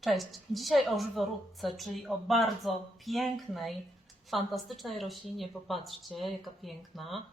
Cześć. Dzisiaj o żyworódce, czyli o bardzo pięknej, fantastycznej roślinie. Popatrzcie, jaka piękna,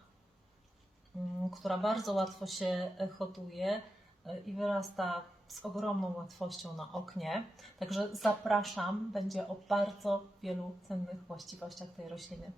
mm, która bardzo łatwo się hoduje e, i wyrasta z ogromną łatwością na oknie. Także zapraszam, będzie o bardzo wielu cennych właściwościach tej rośliny.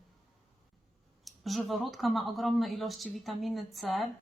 Żyworódka ma ogromne ilości witaminy C,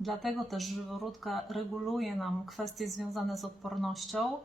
dlatego też żyworódka reguluje nam kwestie związane z odpornością,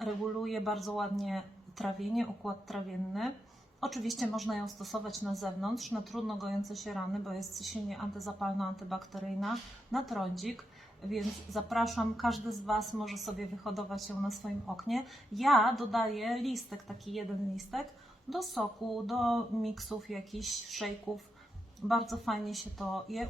reguluje bardzo ładnie trawienie, układ trawienny. Oczywiście można ją stosować na zewnątrz, na trudno gojące się rany, bo jest silnie antyzapalna, antybakteryjna, na trądzik, więc zapraszam, każdy z Was może sobie wyhodować ją na swoim oknie. Ja dodaję listek, taki jeden listek, do soku, do miksów jakichś, szejków. Bardzo fajnie się to je.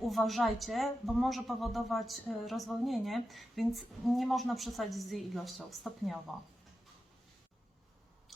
Uważajcie, bo może powodować y, rozwolnienie, więc nie można przesadzić z jej ilością, stopniowo.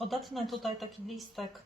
Odetnę tutaj taki listek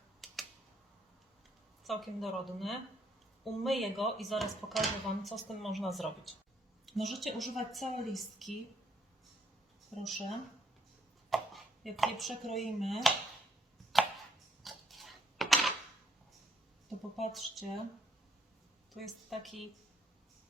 całkiem dorodny. Umyję go i zaraz pokażę Wam, co z tym można zrobić. Możecie używać całe listki. Proszę. Jak je przekroimy, to popatrzcie, tu jest taki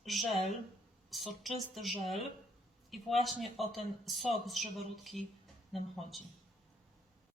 żel, soczysty żel i właśnie o ten sok z żyworódki nam chodzi.